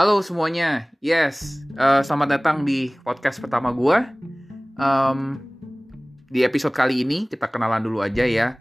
Halo semuanya, yes, uh, selamat datang di podcast pertama gue. Um, di episode kali ini kita kenalan dulu aja ya.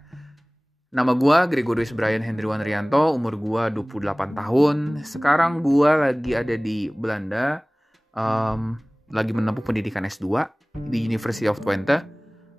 Nama gue Gregorius Brian Hendriwan Rianto, umur gue 28 tahun. Sekarang gue lagi ada di Belanda, um, lagi menempuh pendidikan S2 di University of Twente,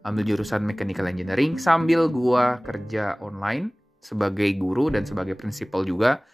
ambil jurusan Mechanical Engineering, sambil gue kerja online sebagai guru dan sebagai prinsipal juga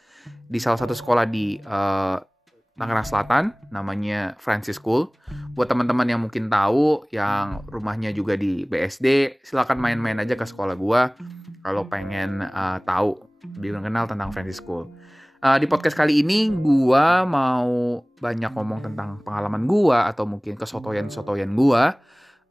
di salah satu sekolah di uh, Tangerang Selatan, namanya Francis School. Buat teman-teman yang mungkin tahu, yang rumahnya juga di BSD, silakan main-main aja ke sekolah gua kalau pengen uh, tahu lebih mengenal tentang Francis School. Uh, di podcast kali ini gua mau banyak ngomong tentang pengalaman gua atau mungkin kesotoyan-sotoyan gua.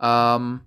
Um,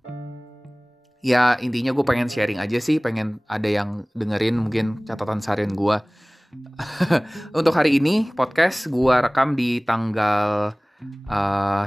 ya intinya gue pengen sharing aja sih, pengen ada yang dengerin mungkin catatan seharian gua Untuk hari ini podcast gua rekam di tanggal uh,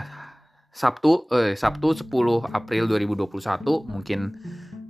Sabtu eh Sabtu 10 April 2021 mungkin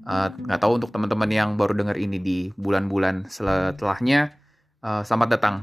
eh, nggak uh, tahu untuk teman-teman yang baru dengar ini di bulan-bulan setelahnya uh, selamat datang.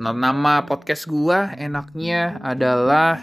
Nama podcast gua enaknya adalah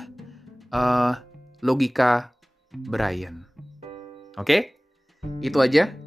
uh, Logika Brian. Oke? Okay? Itu aja.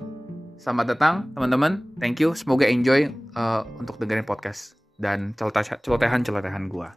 Selamat datang teman-teman. Thank you. Semoga enjoy uh, untuk dengerin podcast dan celotehan-celotehan gue.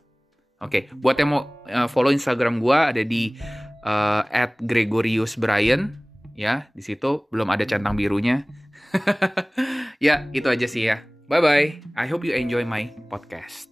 Oke, okay. buat yang mau uh, follow Instagram gue ada di uh, @gregoriusbrian ya. Di situ belum ada centang birunya. ya, itu aja sih ya. Bye bye. I hope you enjoy my podcast.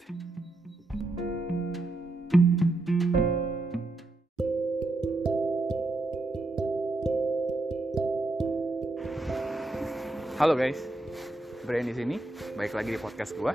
Halo guys, Brian di sini. Baik lagi di podcast gue.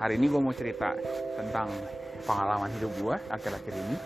Hari ini gue mau cerita tentang pengalaman hidup gue akhir-akhir ini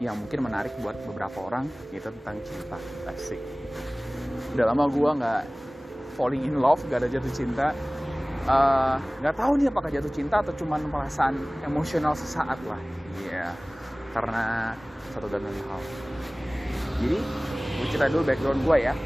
yang mungkin menarik buat beberapa orang yaitu tentang cinta asik. Udah lama gue nggak falling in love, gak ada jatuh cinta. Eh, nggak uh, tahu nih apakah jatuh cinta atau cuma perasaan emosional sesaat lah. Iya, yeah. karena satu dan lain hal. Jadi, gue cerita dulu background gue ya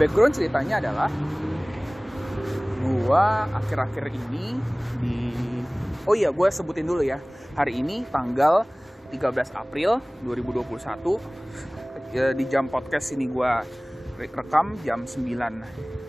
background ceritanya adalah gua akhir-akhir ini di oh iya gue sebutin dulu ya. Hari ini tanggal 13 April 2021 ya, di jam podcast ini gue rekam jam 9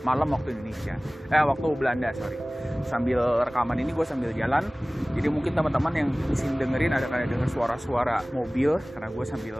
malam waktu Indonesia. Eh waktu Belanda sorry. Sambil rekaman ini gue sambil jalan. Jadi mungkin teman-teman yang di sini dengerin ada kayak denger suara-suara mobil karena gue sambil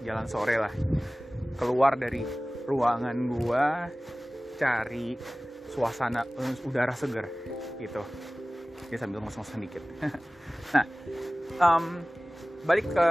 jalan sore lah. Keluar dari ruangan gua cari suasana uh, udara segar gitu. Ya sambil ngos-ngosan dikit. Nah um, balik ke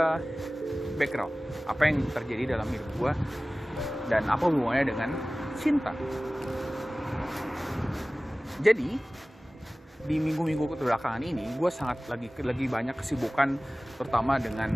background. Apa yang terjadi dalam hidup gua dan apa hubungannya dengan cinta jadi di minggu-minggu kebelakangan ini gue sangat lagi lagi banyak kesibukan terutama dengan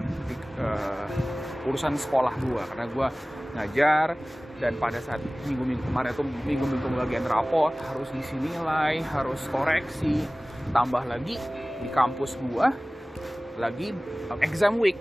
uh, urusan sekolah gue karena gue ngajar dan pada saat minggu-minggu kemarin itu minggu-minggu bagian rapot harus ngisi nilai harus koreksi. Tambah lagi di kampus gua lagi exam week.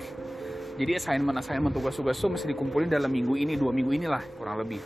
Jadi assignment assignment tugas-tugas itu mesti dikumpulin dalam minggu ini dua minggu inilah kurang lebih.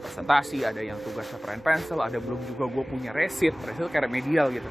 Presentasi ada yang tugasnya pen pencil ada belum juga gue punya resit. Resit kayak remedial gitu.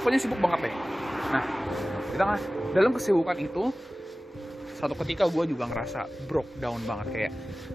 Pokoknya sibuk banget deh. Nah tengah dalam kesibukan itu satu ketika gue juga ngerasa broke down banget kayak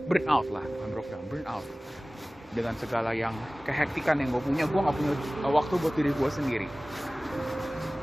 burn out lah bukan broke down burn out. Dengan segala yang kehektikan yang gue punya gue nggak punya waktu buat diri gue sendiri.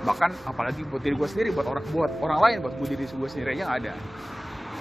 Bahkan apalagi buat diri gue sendiri buat orang buat orang lain buat gue diri gue sendiri aja nggak ada.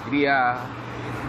Jadi ya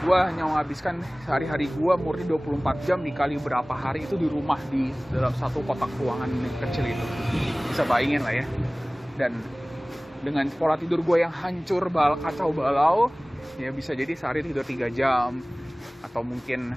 gue hanya menghabiskan sehari-hari gue murni 24 jam dikali berapa hari itu di rumah di dalam satu kotak ruangan kecil itu. Bisa bayangin lah ya. Dan dengan pola tidur gue yang hancur bal kacau balau ya bisa jadi sehari tidur 3 jam atau mungkin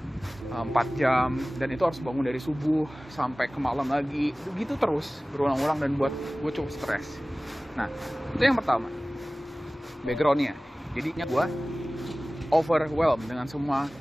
eh, 4 jam dan itu harus bangun dari subuh sampai ke malam lagi. Gitu terus berulang-ulang dan buat gue cukup stres. Nah itu yang pertama. Backgroundnya jadinya gue overwhelmed dengan semua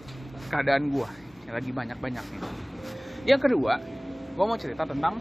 keadaan gue yang lagi banyak-banyaknya. Yang kedua gue mau cerita tentang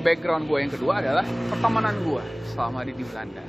background gue yang kedua adalah pertemanan gue selama di, di Belanda.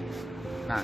Nah,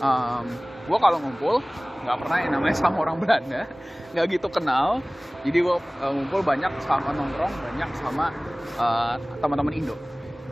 um, gue kalau ngumpul nggak pernah yang namanya sama orang Belanda, nggak gitu kenal. Jadi gue uh, ngumpul banyak sama nongkrong, banyak sama uh, teman-teman Indo.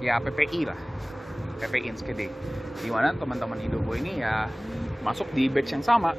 ya PPI lah PPI Enskede di mana teman-teman Indo gue ini ya masuk di batch yang sama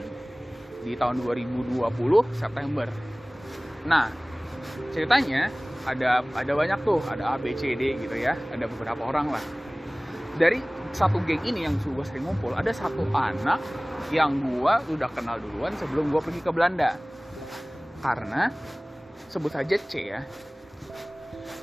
di tahun 2020 September nah ceritanya ada ada banyak tuh ada A B C D gitu ya. Ada beberapa orang lah. Dari satu geng ini yang gue sering ngumpul ada satu anak yang gue udah kenal duluan sebelum gue pergi ke Belanda. Karena sebut saja C ya.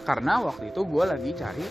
Karena waktu itu gue lagi cari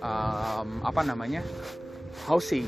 um, apa namanya housing.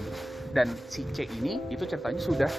Dan si C ini itu ceritanya sudah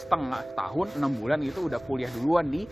setengah tahun enam bulan itu udah kuliah duluan di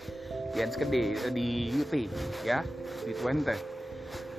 Enskede di UT ya di Twente.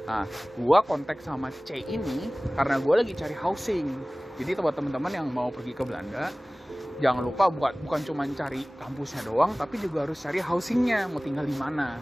Nah gua kontak sama C ini karena gua lagi cari housing. Jadi buat teman-teman yang mau pergi ke Belanda jangan lupa bukan bukan cuma cari kampusnya doang tapi juga harus cari housingnya mau tinggal di mana.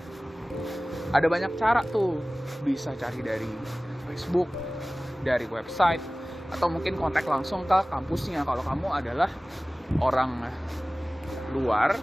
Ada banyak cara tuh bisa cari dari Facebook dari website atau mungkin kontak langsung ke kampusnya. Kalau kamu adalah orang luar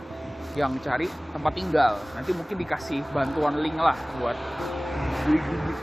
yang cari tempat tinggal. Nanti mungkin dikasih bantuan link lah buat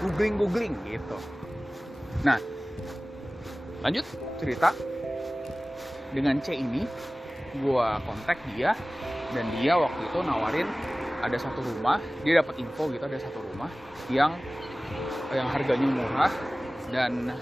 googling googling gitu. Nah lanjut cerita. Dengan C ini gue kontak dia dan dia waktu itu nawarin ada satu rumah dia dapat info gitu ada satu rumah yang yang harganya murah dan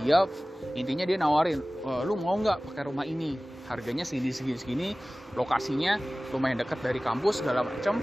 dia intinya dia nawarin e, lu mau nggak pakai rumah ini harganya segini segini segini lokasinya lumayan dekat dari kampus segala macam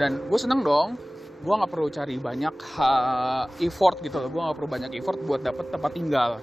dan gue seneng dong gue nggak perlu cari banyak uh, effort gitu loh. Gue nggak perlu banyak effort buat dapet tempat tinggal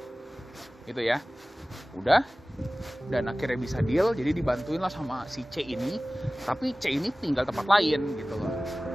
gitu ya. Udah dan akhirnya bisa deal jadi dibantuin lah sama si C ini. Tapi C ini tinggal tempat lain gitu loh.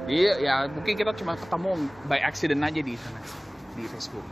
Jadi ya mungkin kita cuma ketemu by accident aja di sana di Facebook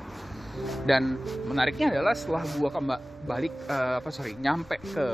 dan menariknya adalah setelah gua kembali balik uh, apa sorry nyampe ke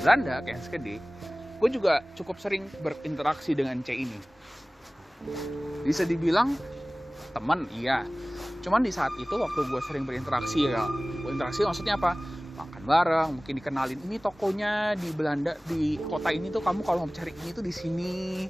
Belanda ke Enskede gue juga cukup sering berinteraksi dengan C ini. Bisa dibilang teman iya. Cuman di saat itu waktu gue sering berinteraksi ya berinteraksi maksudnya apa? Makan bareng mungkin dikenalin ini tokonya di Belanda di kota ini tuh kamu kalau mau cari ini tuh di sini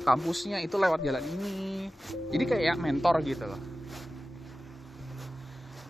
kampusnya itu lewat jalan ini. Jadi kayak mentor gitu loh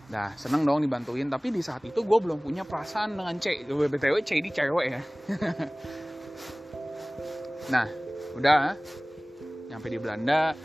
Nah, seneng dong dibantuin. Tapi di saat itu gue belum punya perasaan dengan C. BTW C ini cewek ya. nah, udah. Nyampe di Belanda,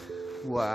gue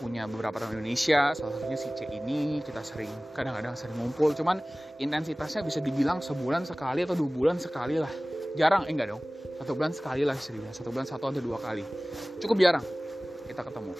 punya beberapa teman Indonesia. Salah satunya si C ini. Kita sering, kadang-kadang sering ngumpul. Cuman intensitasnya bisa dibilang sebulan sekali atau dua bulan sekali lah. Jarang, eh enggak dong. Satu bulan sekali lah serius. Satu bulan satu atau dua kali. Cukup jarang kita ketemu.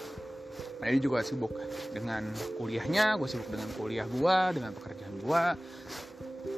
Nah ini juga sibuk dengan kuliahnya, gue sibuk dengan kuliah gue, dengan pekerjaan gue.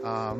Um,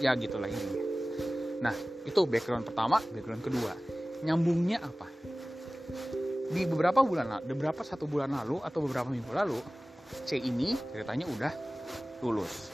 ya gitulah ini. Nah itu background pertama, background kedua. Nyambungnya apa? Di beberapa bulan, beberapa satu bulan lalu atau beberapa minggu lalu, C ini ceritanya udah lulus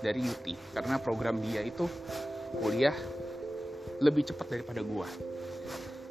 dari UT karena program dia itu kuliah lebih cepat daripada gua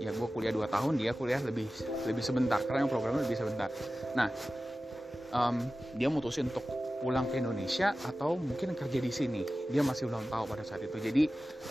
ya gue kuliah 2 tahun dia kuliah lebih lebih sebentar. Karena yang programnya lebih sebentar. Nah um, dia mutusin untuk pulang ke Indonesia atau mungkin kerja di sini. Dia masih belum tahu pada saat itu. Jadi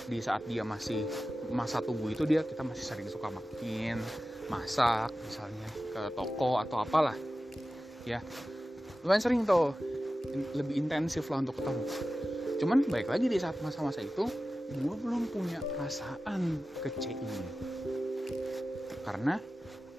di saat dia masih masa tunggu itu dia kita masih sering suka makin masak misalnya ke toko atau apalah. Ya lumayan sering tuh. Lebih intensif lah untuk ketemu. Cuman baik lagi di saat masa-masa itu gue belum punya perasaan ke ini karena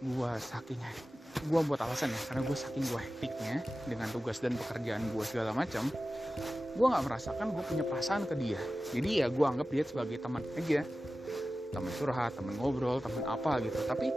gue saking gue buat alasan ya karena gue saking gue hektiknya dengan tugas dan pekerjaan gue segala macam gue nggak merasakan gue punya perasaan ke dia. Jadi ya gue anggap dia sebagai teman aja. Teman curhat teman ngobrol teman apa gitu. Tapi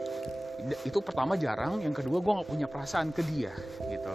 itu pertama jarang yang kedua gue nggak punya perasaan ke dia gitu.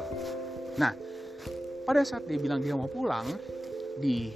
Nah pada saat dia bilang dia mau pulang di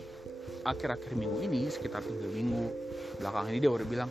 akhir-akhir minggu ini sekitar tiga minggu belakang ini dia udah bilang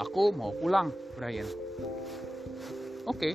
aku mau pulang Brian. Oke okay.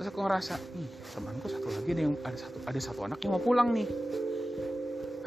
terus aku ngerasa ih temanku satu lagi yang ada satu ada satu anak yang mau pulang nih.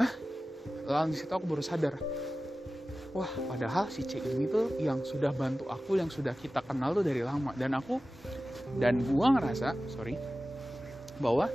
Hah? Lalu situ aku baru sadar wah padahal si C ini tuh yang sudah bantu aku yang sudah kita kenal tuh dari lama. Dan aku dan gua ngerasa sorry bahwa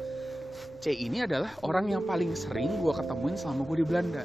C ini adalah orang yang paling sering gua ketemuin selama gue di Belanda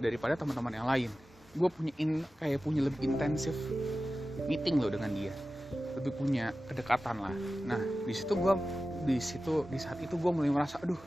daripada teman-teman yang lain. Gue punya in, kayak punya lebih intensif meeting loh dengan dia. Lebih punya kedekatan lah. Nah di situ gue di situ di saat itu gue mulai merasa aduh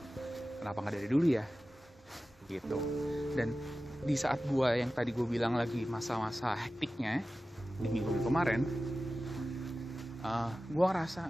kenapa nggak dari dulu ya? Gitu. Dan di saat gue yang tadi gue bilang lagi masa-masa hektiknya di minggu kemarin uh, gue ngerasa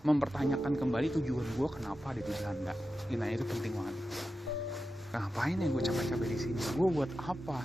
mempertanyakan kembali tujuan gue kenapa ada di Belanda. Ini itu penting banget ngapain ya gue capek-capek di sini? Gue buat apa?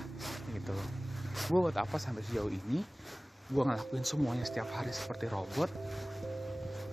Gitu. Gue buat apa sampai sejauh ini? Gue ngelakuin semuanya setiap hari seperti robot.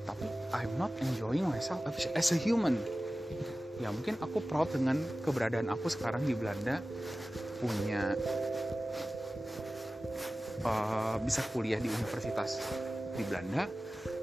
Tapi I'm not enjoying myself as a human. Ya mungkin aku proud dengan keberadaan aku sekarang di Belanda. Punya uh, bisa kuliah di universitas di Belanda.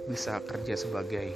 Bisa kerja sebagai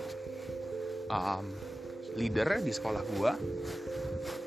um, leader di sekolah gue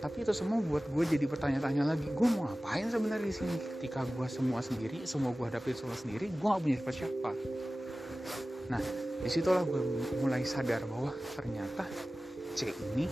tapi itu semua buat gue jadi bertanya-tanya lagi gue mau ngapain sebenarnya di sini? Ketika gue semua sendiri semua gue hadapi semua sendiri gue gak punya siapa-siapa. Nah di situlah gue mulai sadar bahwa ternyata C ini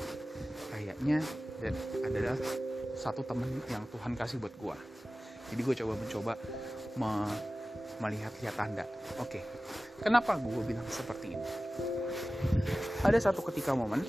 kayaknya dan adalah satu temen yang Tuhan kasih buat gue jadi gue coba mencoba me melihat-lihat tanda. Oke kenapa gue bilang seperti ini? Ada satu ketika momen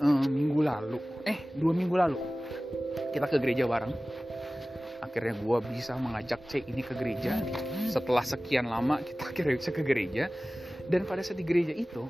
um, minggu lalu. Eh dua minggu lalu. Kita ke gereja bareng. Akhirnya gue bisa mengajak C ini ke gereja. Setelah sekian lama kita akhirnya bisa ke gereja. Dan pada saat di gereja itu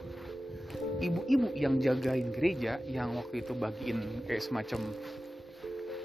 ibu-ibu yang jagain gereja yang waktu itu bagiin kayak semacam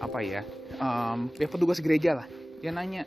apa ya um, ya petugas gereja lah. Dia nanya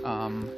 um,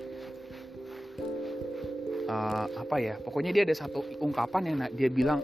uh, apa ya pokoknya dia ada satu ungkapan yang dia bilang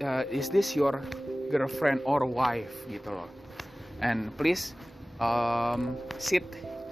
uh, is this your girlfriend or wife gitu loh. And please um, sit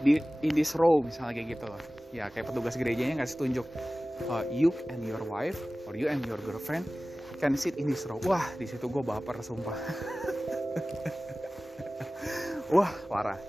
di in this row misalnya kayak gitu loh. Ya kayak petugas gerejanya ngasih tunjuk uh, you and your wife or you and your girlfriend can sit in this row. Wah di situ gue baper sumpah. Wah parah.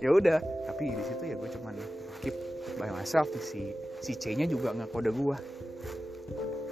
Ya udah tapi di situ ya gue cuman keep by myself. Si si C nya juga nggak kode gue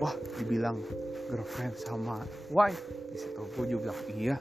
wah dibilang girlfriend sama wife. Di situ gue juga bilang iya.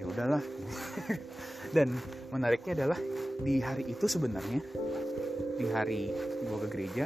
Ya udahlah. Dan menariknya adalah di hari itu sebenarnya di hari gue ke gereja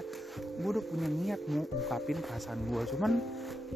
gue udah punya niat mau ungkapin perasaan gue cuman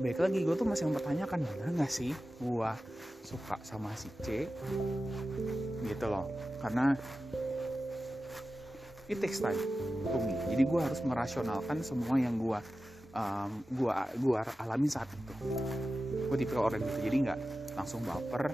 baik lagi gue tuh masih mempertanyakan bener nggak sih gue suka sama si C? Gitu loh. Karena it takes time me. Jadi gue harus merasionalkan semua yang gue um, gua gua alamin saat itu. Gue tipe orang gitu jadi nggak langsung baper.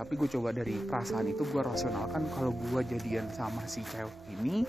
Tapi gue coba dari perasaan itu gue rasionalkan kalau gue jadian sama si cewek ini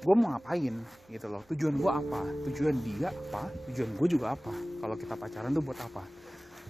gue mau ngapain gitu loh. Tujuan gue apa? Tujuan dia apa? Tujuan gue juga apa? Kalau kita pacaran tuh buat apa?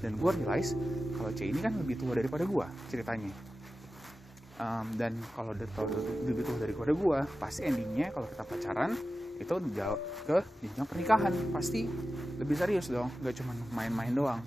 Dan gue realize kalau C ini kan lebih tua daripada gue ceritanya. Um, dan kalau lebih tua daripada gue pasti endingnya kalau kita pacaran itu ke jenjang pernikahan. Pasti lebih serius dong. Gak cuma main-main doang.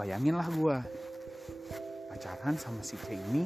Bayangin lah gue pacaran sama si C ini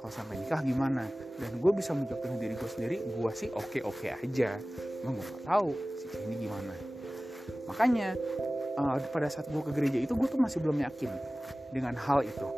kalau sampai nikah gimana? Dan gue bisa menjawab diri gue sendiri gue sih oke oke aja emang gue tahu si C ini gimana. Makanya uh, pada saat gue ke gereja itu gue tuh masih belum yakin dengan hal itu.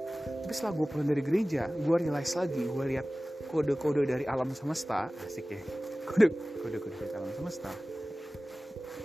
Tapi setelah gue pulang dari gereja gue realize lagi gue lihat kode-kode dari alam semesta. Asik ya kode kode kode dari alam semesta.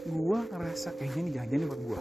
Gue ngerasa kayaknya ini jangan-jangan buat gue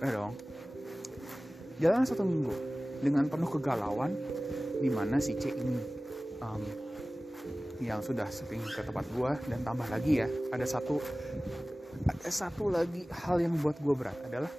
eh dong. Jalan satu minggu dengan penuh kegalauan di mana si C ini yang sudah sering ke tempat gue dan tambah lagi ya ada satu ada satu lagi hal yang membuat gue berat adalah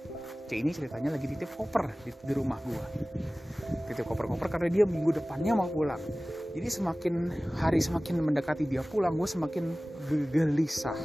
C ini ceritanya lagi titip koper di, di rumah gue titip koper-koper karena dia minggu depannya mau pulang. Jadi semakin hari semakin mendekati dia pulang gue semakin gelisah.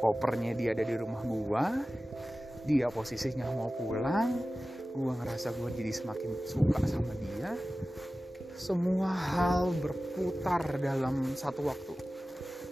Kopernya dia ada di rumah gue dia posisinya mau pulang gue ngerasa gue jadi semakin suka sama dia. Semua hal berputar dalam satu waktu.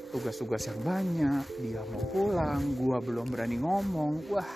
Tugas-tugas yang banyak dia mau pulang gue belum berani ngomong wah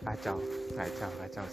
kacau kacau kacau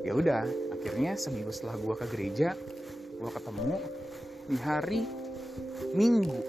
ya udah akhirnya seminggu setelah gue ke gereja gue ketemu di hari minggu.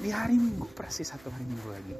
Di hari minggu persis satu hari minggu lagi.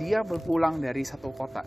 Dia berpulang dari satu kota.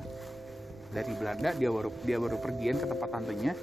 Dari Belanda dia baru dia baru pergian ke tempat tantenya.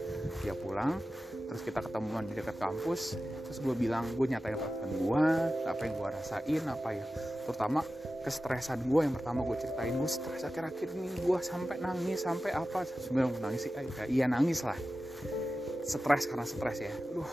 Dia pulang terus kita ketemuan di dekat kampus terus gue bilang gue nyatain perasaan gue apa yang gue rasain apa ya terutama kestresan gue yang pertama gue ceritain gue stres akhir-akhir ini gue sampai nangis sampai apa? Sebenarnya nangis sih ya, iya nangis lah. Stres karena stres ya. Duh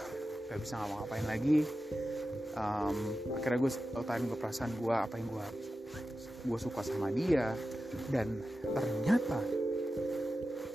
gak bisa ngapa-ngapain lagi. Um, akhirnya gue tanya gue perasaan gue apa yang gue gue suka sama dia dan ternyata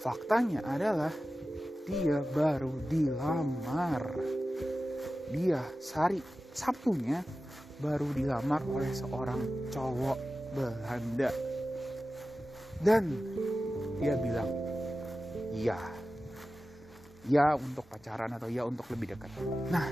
faktanya adalah dia baru dilamar. Dia sehari Sabtunya baru dilamar oleh seorang cowok Belanda. Dan dia bilang iya ya untuk pacaran atau ya untuk lebih dekat. Nah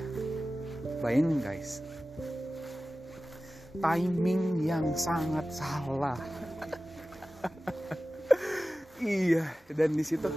bayangin guys timing yang sangat salah. Iya dan di situ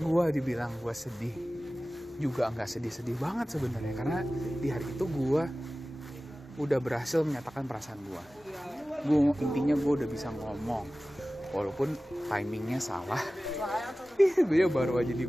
gue dibilang gue sedih juga nggak sedih-sedih banget sebenarnya karena di hari itu gue udah berhasil menyatakan perasaan gue gue intinya gue udah bisa ngomong walaupun timingnya salah. Dia baru aja di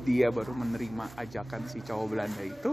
dia baru menerima ajakan si cowok Belanda itu.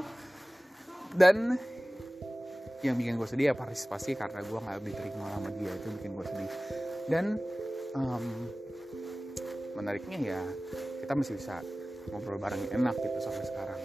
Dan yang bikin gue sedih ya partisipasi karena gue nggak diterima sama dia itu bikin gue sedih. Dan um, menariknya ya kita masih bisa ngobrol bareng enak gitu sampai sekarang.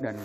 Dan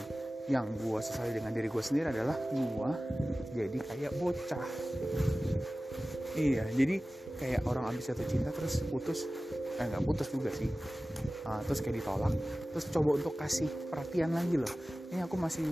yang gue sesali dengan diri gue sendiri adalah gue jadi kayak bocah. Iya jadi kayak orang abis jatuh cinta terus putus eh nggak putus juga sih. Uh, terus kayak ditolak terus coba untuk kasih perhatian lagi loh. Ini aku masih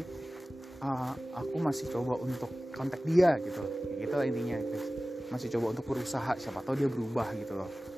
uh, aku masih coba untuk kontak dia gitu loh. Gitu lah intinya guys. Masih coba untuk berusaha siapa tahu dia berubah gitu loh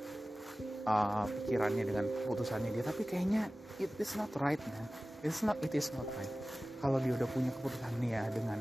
uh, pikirannya dengan keputusannya dia. Tapi kayaknya it is not right man. It's not it is not right. Kalau dia udah punya keputusan ya dengan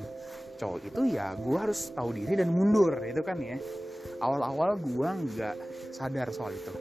cowok itu ya gue harus tahu diri dan mundur itu kan ya. Awal-awal gue nggak sadar soal itu.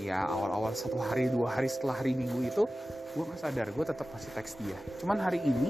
Ya awal-awal satu hari dua hari setelah hari minggu itu gue nggak sadar. Gue tetap masih teks dia. Cuman hari ini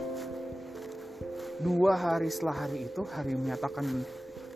dua hari setelah hari itu hari menyatakan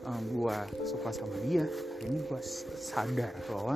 uh, eh, gue suka sama dia. Hari ini gue sadar bahwa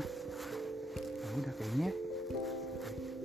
ya udah kayaknya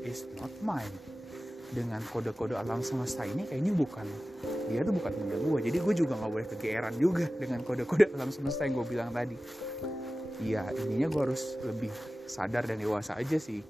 is not mine. Dengan kode-kode alam semesta ini kayaknya bukan dia tuh bukan punya gue jadi gue juga nggak boleh kegeeran juga dengan kode-kode alam semesta yang gue bilang tadi. Ya intinya gue harus lebih sadar dan dewasa aja sih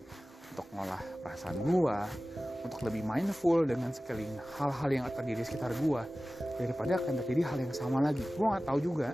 untuk ngolah perasaan gue untuk lebih mindful dengan sekeliling hal-hal yang terjadi di sekitar gue daripada akan terjadi hal yang sama lagi. Gue nggak tahu juga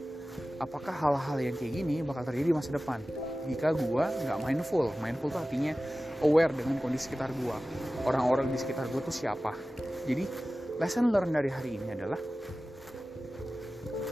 apakah hal-hal yang kayak gini bakal terjadi di masa depan. Jika gue nggak mindful mindful tuh artinya aware dengan kondisi sekitar gue orang-orang di sekitar gue tuh siapa? Jadi lesson learn dari hari ini adalah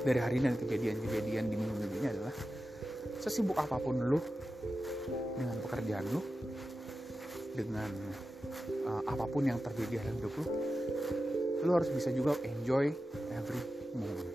dari hari ini dan kejadian-kejadian di minggu-minggu ini adalah sesibuk apa pun lu dengan pekerjaan lu dengan uh, apa pun yang terjadi dalam hidup lu lu harus bisa juga enjoy every moment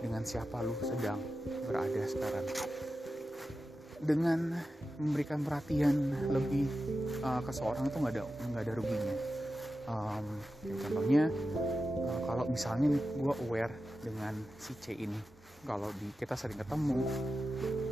dengan siapa lu sedang berada sekarang. Dengan memberikan perhatian lebih uh, ke seorang tuh nggak ada nggak ada ruginya. Um, contohnya uh, kalau misalnya gue aware dengan si C ini kalau di kita sering ketemu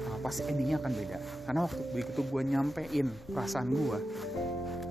uh, pasti endingnya akan beda. Karena waktu begitu gue nyampein perasaan gue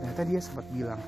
ternyata dia sempat bilang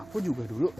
aku juga dulu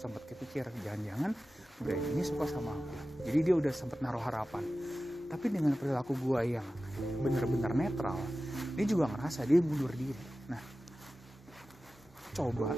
sempat kepikir jangan-jangan udah ini suka sama aku. Jadi dia udah sempat naruh harapan. Tapi dengan perilaku gue yang bener-bener netral dia juga ngerasa dia mundur diri. Nah coba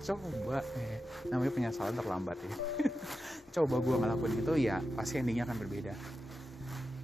coba eh, namanya penyesalan terlambat ya coba gue ngelakuin itu ya pasti endingnya akan berbeda.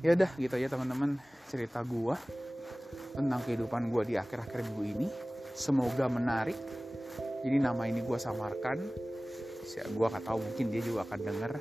Ya udah gitu aja teman-teman cerita gue tentang kehidupan gue di akhir-akhir minggu ini. Semoga menarik. Jadi nama ini gue samarkan. Gue nggak tahu mungkin dia juga akan denger.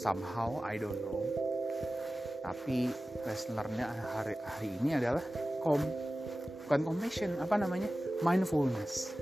Somehow I don't know. Tapi listenernya hari hari ini adalah kom bukan compassion apa namanya? Mindfulness.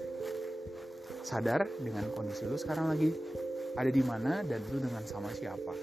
Sadar dengan kondisi lu sekarang lagi ada di mana dan lu dengan sama siapa?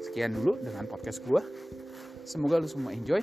Sekian dulu dengan podcast gue semoga lu semua enjoy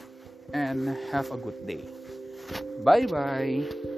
and have a good day. Bye bye